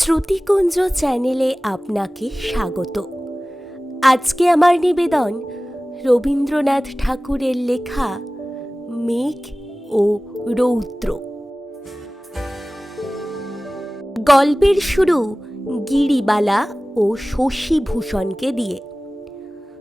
শ্রুতিকুঞ্জ চ্যানেলে আপনাকে স্বাগত। আজকে আমার নিবেদন রবীন্দ্রনাথ ঠাকুরের লেখা মেঘ ও রৌদ্র। গল্পের শুরু গিরিবালা ও শশীভূষণকে দিয়ে।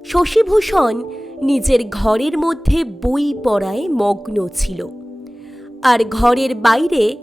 শশীভূষণ নিজের ঘরের মধ্যে বই পড়ায় মগ্ন ছিল। আর ঘরের বাইরে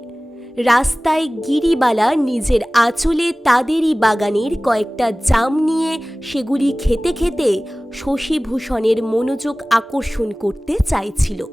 রাস্তায় গিরিবালা নিজের আঁচলে তাদেরই বাগানের কয়েকটা জাম নিয়ে সেগুলি খেতে খেতে শশীভূষণের মনোযোগ আকর্ষণ করতে চাইছিল।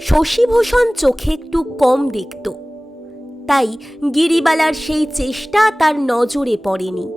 শশীভূষণ চোখে একটু কম দেখত। তাই গিরিবালার সেই চেষ্টা তার নজরে পড়েনি।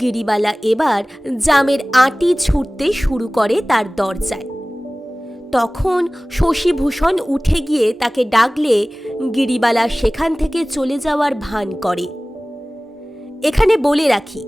গিরিবালা এবার জামের আটি ছুটতে শুরু করে তার দরজায়। তখন শশীভূষণ উঠে গিয়ে তাকে ডাকলে গিরিবালা সেখান থেকে চলে যাওয়ার ভান করে। এখানে বলে রাখি,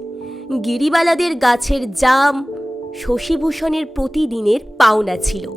গিরিবালাদের গাছের জাম শশীভূষণের প্রতিদিনের পাওনা ছিল।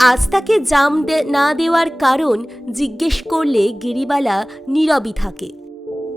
আজ তাকে জাম না দেওয়ার কারণ জিজ্ঞেস করলে গিরিবালা নীরবই থাকে।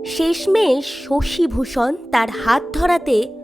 শেষমেশ শশীভূষণ তার হাত ধরাতে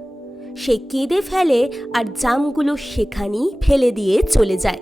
সে কেঁদে ফেলে আর জামগুলো সেখানেই ফেলে দিয়ে চলে যায়।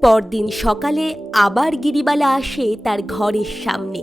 পরদিন সকালে আবার গিরিবালা আসে তার ঘরের সামনে।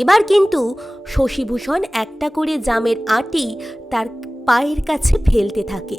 এবার কিন্তু শশীভূষণ একটা করে জামের আটি তার পায়ের কাছে ফেলতে থাকে।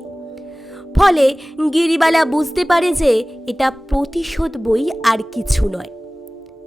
ফলে গিরিবালা বুঝতে পারে যে এটা প্রতিশোধ বই আর কিছু নয়।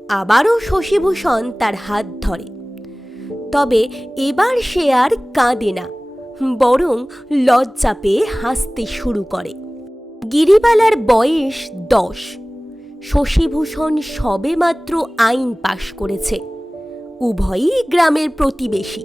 আবারও শশীভূষণ তার হাত ধরে। তবে এবার সে আর কাঁদে না। বরং লজ্জা পেয়ে হাসতে শুরু করে। গিরিবালার বয়স দশ। শশীভূষণ সবেমাত্র আইন পাশ করেছে। উভয়ই গ্রামের প্রতিবেশী।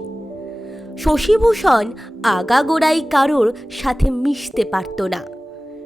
শশীভূষণ আগাগোড়াই কারোর সাথে মিশতে পারত না।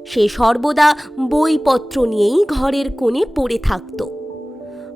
সে সর্বদা বইপত্র নিয়েই ঘরের কোণে পড়ে থাকত।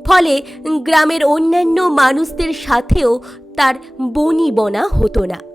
ফলে গ্রামের অন্যান্য মানুষদের সাথেও তার বনিবনা হতো না।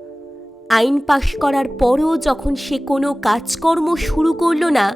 আইন পাশ করার পরও যখন সে কোনো কাজকর্ম শুরু করল না,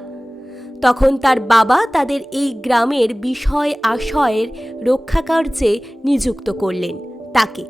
তখন তার বাবা তাদের এই গ্রামের বিষয় আশয়ের রক্ষাকার্যে নিযুক্ত করলেন তাকে।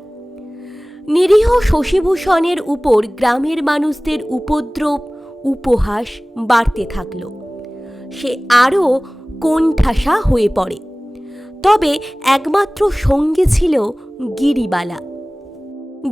নিরীহ শশীভূষণের উপর গ্রামের মানুষদের উপদ্রব, উপহাস বাড়তে থাকল। সে আরও কোণঠাসা হয়ে পড়ে। তবে একমাত্র সঙ্গে ছিল গিরিবালা।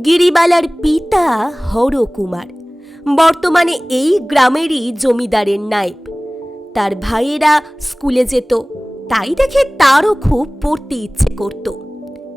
গিরিবালার পিতা হরকুমার। বর্তমানে এই গ্রামেরই জমিদারের নায়েব। তার ভাইয়েরা স্কুলে যেত, তাই দেখে তারও খুব পড়তে ইচ্ছে করত।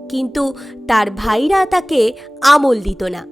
কিন্তু তার ভাইরা তাকে আমল দিত না।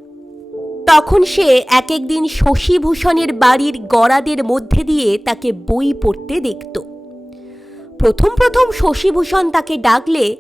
তখন সে এক একদিন শশীভূষণের বাড়ির গড়াদের মধ্যে দিয়ে তাকে বই পড়তে দেখত। প্রথম প্রথম শশীভূষণ তাকে ডাকলে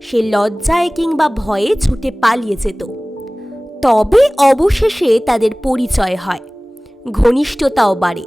সে লজ্জায় কিংবা ভয়ে ছুটে পালিয়ে যেত। তবে অবশেষে তাদের পরিচয় হয়। ঘনিষ্ঠতাও বাড়ে।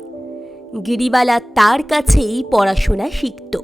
গিরিবালা তার কাছেই পড়াশোনা শিখত।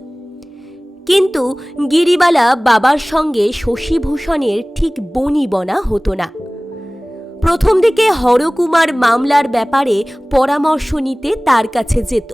কিন্তু গিরিবালা বাবার সঙ্গে শশীভূষণের ঠিক বনিবনা হতো না। প্রথম দিকে হরকুমার মামলার ব্যাপারে পরামর্শ নিতে তার কাছে যেত।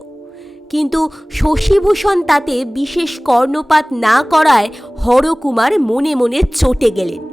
কিন্তু শশীভূষণ তাতে বিশেষ কর্ণপাত না করায় হরকুমার মনে মনে চটে গেলেন।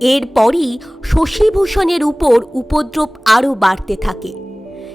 এরপরই শশীভূষণের উপর উপদ্রব আরও বাড়তে থাকে।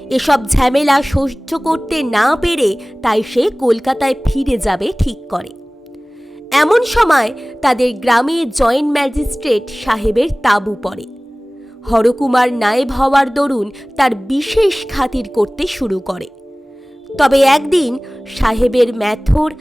এসব ঝামেলা সহ্য করতে না পেরে তাই সে কলকাতায় ফিরে যাবে ঠিক করে। এমন সময় তাদের গ্রামে জয়েন্ট ম্যাজিস্ট্রেট সাহেবের তাঁবু পড়ে। হরকুমার নায়েব হওয়ার দরুন তার বিশেষ খাতির করতে শুরু করে। তবে একদিন সাহেবের ম্যাথর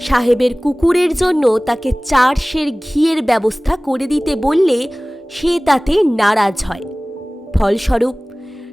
সাহেবের কুকুরের জন্য তাকে চার সের ঘিয়ের ব্যবস্থা করে দিতে বললে সে তাতে নারাজ হয়। ফলস্বরূপ,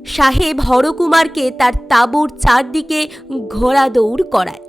সাহেব হরকুমারকে তার তাঁবুর চারদিকে ঘোড়া দৌড় করায়।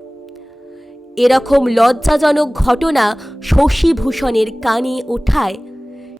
এরকম লজ্জাজনক ঘটনা শশীভূষণের কানে ওঠায়,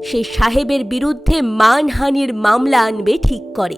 সে সাহেবের বিরুদ্ধে মানহানির মামলা আনবে ঠিক করে।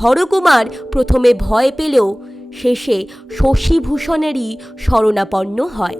হরকুমার প্রথমে ভয় পেলেও শেষে শশীভূষণেরই শরণাপন্ন হয়।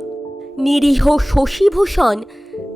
নিরীহ শশীভূষণ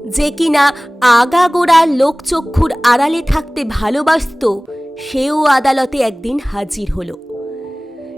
যে কিনা আগাগোড়া লোকচক্ষুর আড়ালে থাকতে ভালোবাসত, সেও আদালতে একদিন হাজির হলো।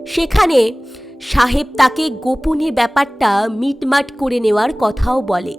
সেখানে সাহেব তাকে গোপনে ব্যাপারটা মিটমাট করে নেওয়ার কথাও বলে,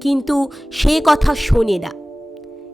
কিন্তু সে কথা শোনে না।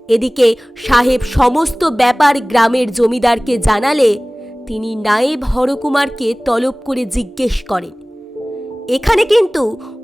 এদিকে সাহেব সমস্ত ব্যাপার গ্রামের জমিদারকে জানালে তিনি নায়েব হরকুমারকে তলব করে জিজ্ঞেস করেন, এখানে কিন্তু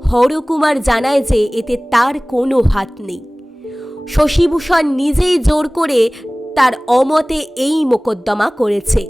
হরকুমার জানায় যে এতে তার কোনো হাত নেই। শশীভূষণ নিজেই জোর করে তার অমতে এই মোকদ্দমা করেছে।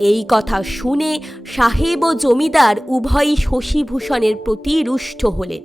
এই কথা শুনে সাহেব ও জমিদার উভয়ই শশীভূষণের প্রতি রুষ্ট হলেন।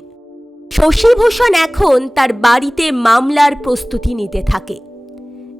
শশীভূষণ এখন তার বাড়িতে মামলার প্রস্তুতি নিতে থাকে।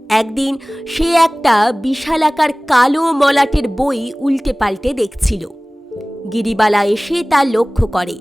একদিন সে একটা বিশালাকার কালো মলাটের বই উল্টে পাল্টে দেখছিল। গিরিবালা এসে তা লক্ষ্য করে।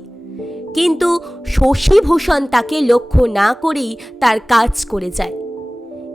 কিন্তু শশীভূষণ তাকে লক্ষ্য না করেই তার কাজ করে যায়।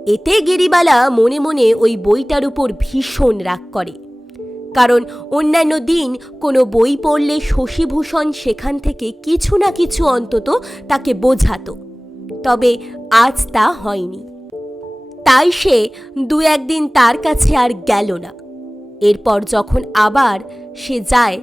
এতে গিরিবালা মনে মনে ওই বইটার উপর ভীষণ রাগ করে। কারণ অন্যান্য দিন কোনো বই পড়লে শশীভূষণ সেখান থেকে কিছু না কিছু অন্তত তাকে বোঝাতো। তবে আজ তা হয়নি। তাই সে দু একদিন তার কাছে আর গেল না। এরপর যখন আবার সে যায়,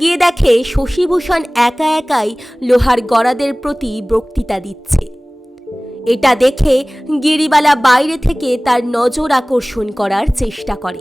গিয়ে দেখে শশীভূষণ একা একাই লোহার গড়াদের প্রতি বক্তৃতা দিচ্ছে। এটা দেখে গিরিবালা বাইরে থেকে তার নজর আকর্ষণ করার চেষ্টা করে।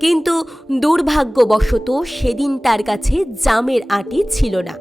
কিন্তু দুর্ভাগ্যবশত সেদিন তার কাছে জামের আঁটি ছিল না।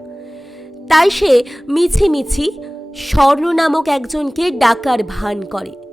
তাই সে মিছিমিছি স্বর্ণ নামক একজনকে ডাকার ভান করে।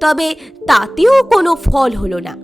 তবে তাতেও কোনো ফল হলো না।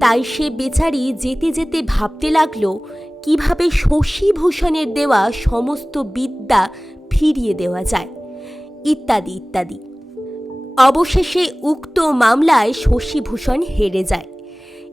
তাই সে বেচারি যেতে যেতে ভাবতে লাগল, কীভাবে শশীভূষণের দেওয়া সমস্ত বিদ্যা ফিরিয়ে দেওয়া যায়। ইত্যাদি ইত্যাদি। অবশেষে উক্ত মামলায় শশীভূষণ হেরে যায়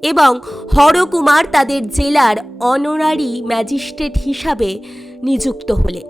এবং হরকুমার তাদের জেলার অনোরারি ম্যাজিস্ট্রেট হিসাবে নিযুক্ত হলেন।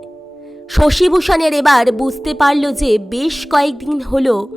শশীভূষণের এবার বুঝতে পারল যে বেশ কয়েকদিন হল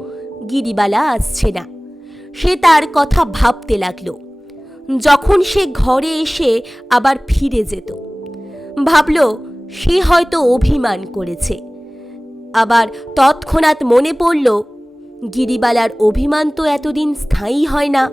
গিরিবালা আসছে না। সে তার কথা ভাবতে লাগল। যখন সে ঘরে এসে আবার ফিরে যেত, ভাবল সে হয়তো অভিমান করেছে। আবার তৎক্ষণাৎ মনে পড়ল, গিরিবালার অভিমান তো এতদিন স্থায়ী হয় না।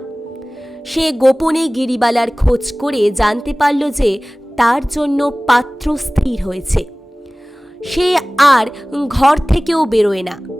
সে গোপনে গিরিবালার খোঁজ করে জানতে পারল যে তার জন্য পাত্র স্থির হয়েছে। সে আর ঘর থেকেও বেরোয় না।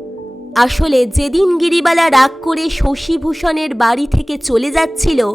আসলে যেদিন গিরিবালা রাগ করে শশীভূষণের বাড়ি থেকে চলে যাচ্ছিল,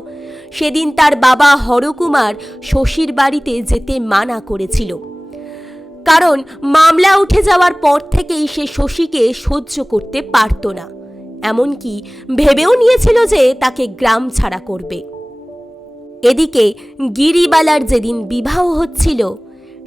সেদিন তার বাবা হরকুমার শশীর বাড়িতে যেতে মানা করেছিল। কারণ মামলা উঠে যাওয়ার পর থেকেই সে শশীকে সহ্য করতে পারত না। এমনকি ভেবেও নিয়েছিল যে তাকে গ্রাম ছাড়া করবে। এদিকে গিরিবালার যেদিন বিবাহ হচ্ছিল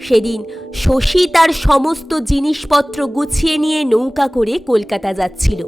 সেদিন শশী তার সমস্ত জিনিসপত্র গুছিয়ে নিয়ে নৌকা করে কলকাতা যাচ্ছিল।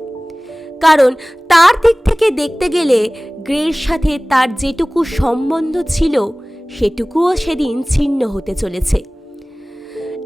কারণ তার দিক থেকে দেখতে গেলে গ্রের সাথে তার যেটুকু সম্বন্ধ ছিল, সেটুকুও সেদিন ছিন্ন হতে চলেছে।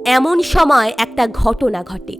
এমন সময় একটা ঘটনা ঘটে।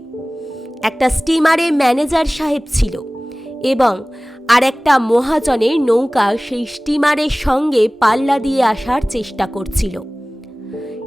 একটা স্টিমারে ম্যানেজার সাহেব ছিল এবং আর একটা মহাজনের নৌকা সেই স্টিমারের সঙ্গে পাল্লা দিয়ে আসার চেষ্টা করছিল।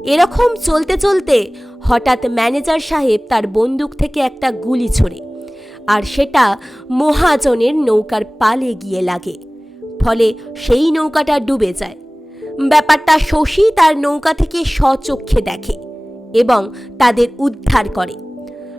এরকম চলতে চলতে হঠাৎ ম্যানেজার সাহেব তার বন্দুক থেকে একটা গুলি ছোড়ে আর সেটা মহাজনের নৌকার পালে গিয়ে লাগে। ফলে সেই নৌকাটা ডুবে যায়। ব্যাপারটা শশী তার নৌকা থেকে স্বচক্ষে দেখে এবং তাদের উদ্ধার করে।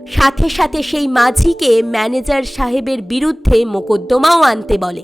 সাথে সাথে সেই মাঝিকে ম্যানেজার সাহেবের বিরুদ্ধে মোকদ্দমাও আনতে বলে।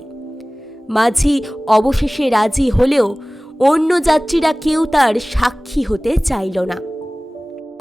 মাঝি অবশেষে রাজি হলেও অন্য যাত্রীরা কেউ তার সাক্ষী হতে চাইল না।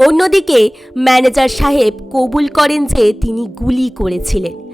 অন্যদিকে ম্যানেজার সাহেব কবুল করেন যে তিনি গুলি করেছিলেন।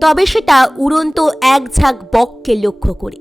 তবে সেটা উড়ন্ত এক ঝাঁক বককে লক্ষ্য করে।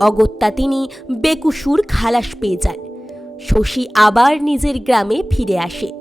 অগত্যা তিনি বেকুসুর খালাস পেয়ে যান। শশী আবার নিজের গ্রামে ফিরে আসে।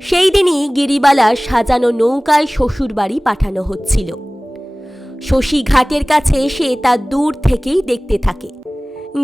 সেই দিনই গিরিবালা সাজানো নৌকায় শ্বশুরবাড়ি পাঠানো হচ্ছিল। শশী ঘাটের কাছে এসে তা দূর থেকেই দেখতে থাকে।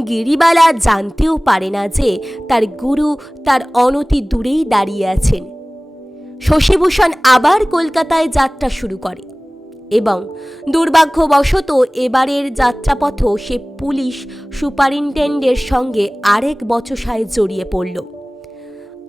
গিরিবালা জানতেও পারে না যে তার গুরু তার অনতি দূরেই দাঁড়িয়ে আছেন। শশীভূষণ আবার কলকাতায় যাত্রা শুরু করে এবং দুর্ভাগ্যবশত এবারের যাত্রাপথ সে পুলিশ সুপারিনটেন্ডের সঙ্গে আরেক বচসায় জড়িয়ে পড়ল।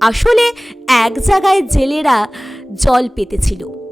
আসলে এক জায়গায় জেলেরা জল পেতেছিল।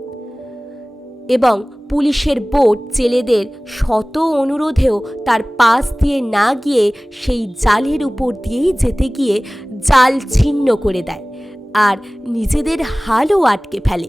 এবং পুলিশের বোট জেলেদের শত অনুরোধেও তার পাশ দিয়ে না গিয়ে সেই জালের উপর দিয়েই যেতে গিয়ে জাল ছিন্ন করে দেয় আর নিজেদের হালও আটকে ফেলে।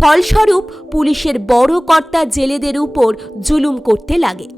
ফলস্বরূপ পুলিশের বড় কর্তা জেলেদের উপর জুলুম করতে লাগে।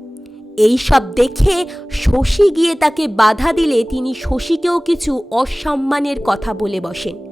এই সব দেখে শশী গিয়ে তাকে বাধা দিলে তিনি শশীকেও কিছু অসম্মানের কথা বলে বসেন।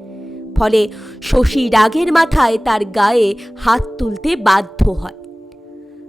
ফলে শশী রাগের মাথায় তার গায়ে হাত তুলতে বাধ্য হয়।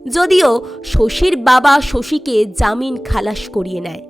যদিও শশীর বাবা শশীকে জামিন খালাস করিয়ে নেয়,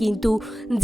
কিন্তু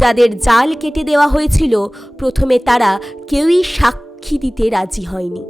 যাদের জাল কেটে দেওয়া হয়েছিল, প্রথমে তারা কেউই সাক্ষী দিতে রাজি হয়নি।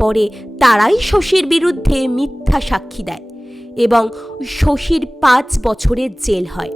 পরে তারাই শশীর বিরুদ্ধে মিথ্যা সাক্ষী দেয় এবং শশীর পাঁচ বছরের জেল হয়।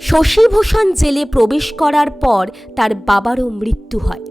শশীভূষণ জেলে প্রবেশ করার পর তার বাবারও মৃত্যু হয়।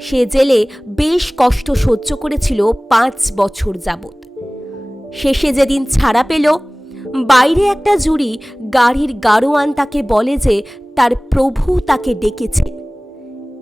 সে জেলে বেশ কষ্ট সহ্য করেছিল পাঁচ বছর যাবৎ। শেষে যেদিন ছাড়া পেল, বাইরে একটা জুড়ি গাড়ির গাড়োয়ান তাকে বলে যে তার প্রভু তাকে ডেকেছে।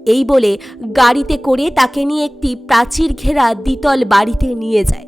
এই বলে গাড়িতে করে তাকে নিয়ে একটি প্রাচীর ঘেরা দ্বিতল বাড়িতে নিয়ে যায়।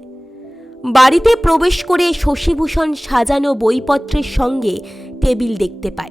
বাড়িতে প্রবেশ করে শশীভূষণ সাজানো বইপত্রের সঙ্গে টেবিল দেখতে পায়।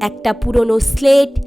একটা পুরনো স্লেট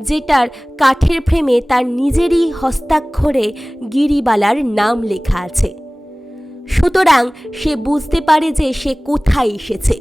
যেটার কাঠের ফ্রেমে তার নিজেরই হস্তাক্ষরে গিরিবালার নাম লেখা আছে। সুতরাং সে বুঝতে পারে যে সে কোথায় এসেছে।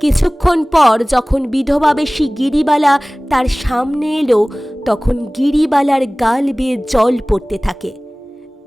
কিছুক্ষণ পর যখন বিধবা বেশি গিরিবালা তার সামনে এলো, তখন গিরিবালার গাল বেয়ে জল পড়তে থাকে।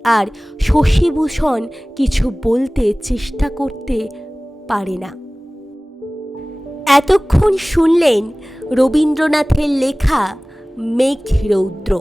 আর শশীভূষণ কিছু বলতে চেষ্টা করতে পারে না। এতক্ষণ শুনলেন রবীন্দ্রনাথের লেখা মেঘ রৌদ্র।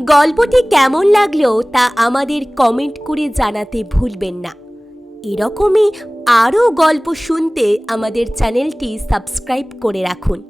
গল্পটি কেমন লাগল তা আমাদের কমেন্ট করে জানাতে ভুলবেন না। এরকমই আরও গল্প শুনতে আমাদের চ্যানেলটি সাবস্ক্রাইব করে রাখুন।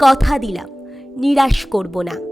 কথা দিলাম, নিরাশ করব না।